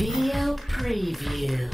Video preview.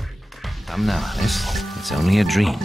Come now, Alice. It's only a dream.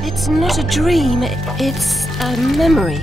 It's not a dream, it's a memory.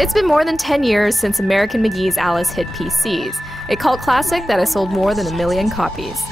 It's been more than 10 years since American McGee's Alice hit PCs, a cult classic that has sold more than a million copies.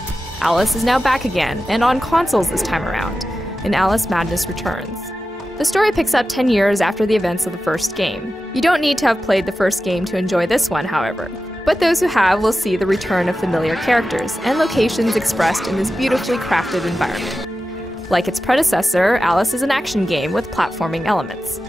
Alice is now back again, and on consoles this time around, in Alice Madness Returns. The story picks up 10 years after the events of the first game. You don't need to have played the first game to enjoy this one, however, but those who have will see the return of familiar characters and locations expressed in this beautifully crafted environment. Like its predecessor, Alice is an action game with platforming elements.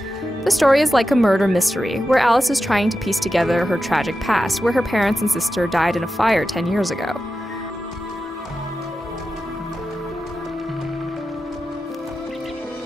The story is like a murder mystery, where Alice is trying to piece together her tragic past, where her parents and sister died in a fire 10 years ago.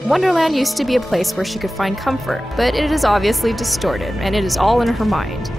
Wonderland used to be a place where she could find comfort, but it is obviously distorted, and it is all in her mind.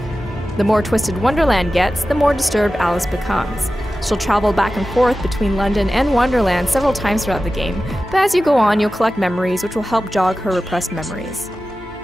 The more twisted Wonderland gets, the more disturbed Alice becomes. She'll travel back and forth between London and Wonderland several times throughout the game, but as you go on, you'll collect memories which will help jog her repressed memories.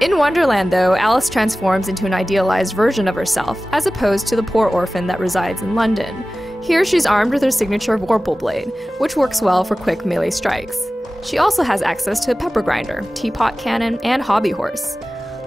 In Wonderland, though, Alice transforms into an idealized version of herself, as opposed to the poor orphan that resides in London. Here, she's armed with her signature Vorpal Blade, which works well for quick melee strikes. She also has access to a pepper grinder, teapot cannon, and hobby horse.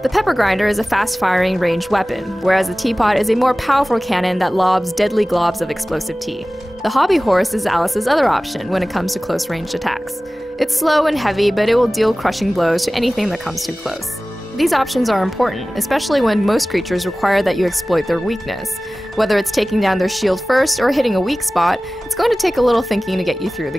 The pepper grinder is a fast firing ranged weapon, whereas the teapot is a more powerful cannon that lobs deadly globs of explosive tea. The hobby horse is Alice's other option when it comes to close ranged attacks. It's slow and heavy, but it will deal crushing blows to anything that comes too close. These options are important, especially when most creatures require that you exploit their weakness. Whether it's taking down their shield first or hitting a weak spot, it's going to take a little thinking to get you through the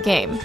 game.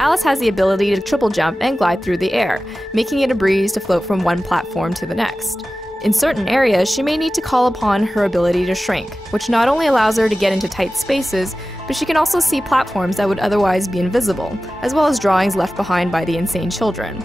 Alice has the ability to triple jump and glide through the air, making it a breeze to float from one platform to the next. In certain areas, she may need to call upon her ability to shrink, which not only allows her to get into tight spaces, but she can also see platforms that would otherwise be invisible, as well as drawings left behind by the insane children.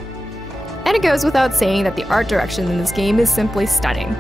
And it goes without saying that the art direction in this game is simply stunning.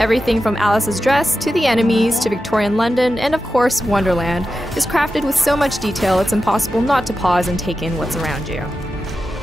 Everything from Alice's dress to the enemies to Victorian London and of course Wonderland is crafted with so much detail it's impossible not to pause and take in what's around you.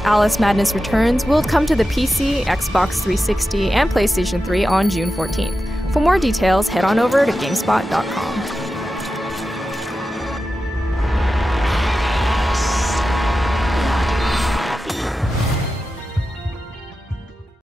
Alice Madness Returns will come to the PC, Xbox 360, and PlayStation 3 on June 14th. For more details, head on over to GameSpot.com.